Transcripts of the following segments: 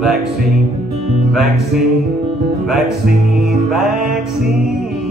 Vaccine, vaccine, vaccine, vaccine.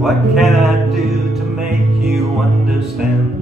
What can I do to make you understand?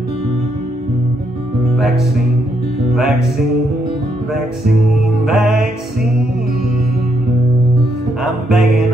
Vaccine, vaccine, vaccine, vaccine. I'm begging.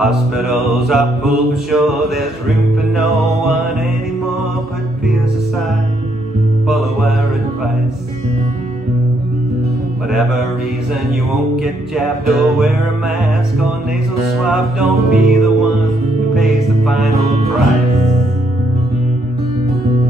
Hospitals are full for sure, there's room for no one anymore. Put fears aside, follow our advice. Whatever reason you won't get jabbed or wear a mask or nasal swab, don't be the one who pays the final price.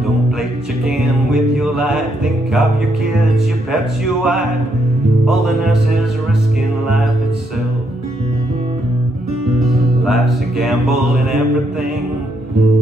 Don't play chicken with your life, think of your kids, your pets, your wife, all the nurses risking life itself. Life's a gamble and everything.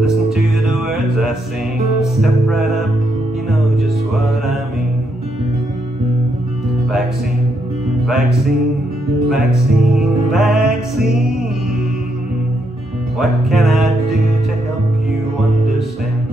Listen to the words I sing, step right up, you know just what I mean. Vaccine, vaccine, vaccine, vaccine. What can I do to help you understand?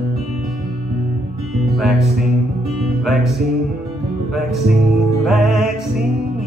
Vaccine, vaccine, vaccine, vaccine.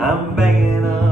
I'm begging of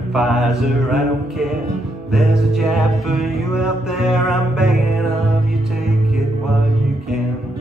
Pfizer, I don't care. There's a jab for you out there. I'm begging of you, take it while you can.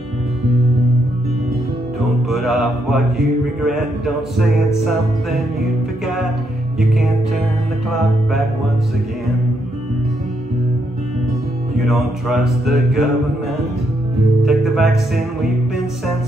Don't put off what you regret. Don't say it's something you forgot. You can't turn the clock back once again. You don't trust the government. Take the vaccine we've been sent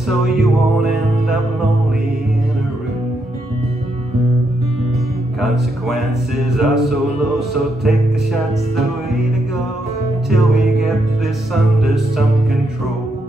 Consequences are so low, so take the shots the way to go until we get this under some control.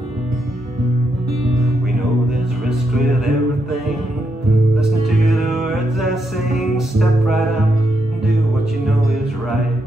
We know there's risk with everything. Listen to the words I sing, step right up and do what you know is right.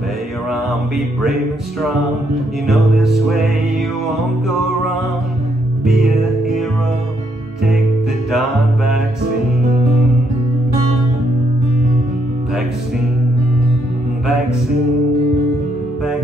May your arm be brave and strong. You know this way you won't go wrong. Be a hero,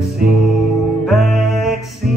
vaccine, vaccine.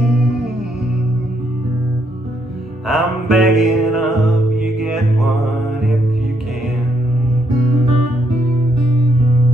I'm begging of you, get one if you can.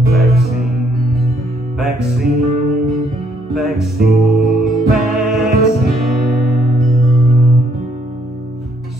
Vaccine, vaccine, vaccine, vaccine.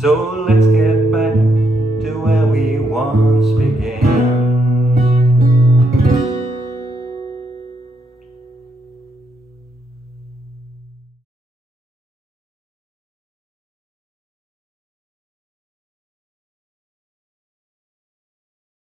So let's get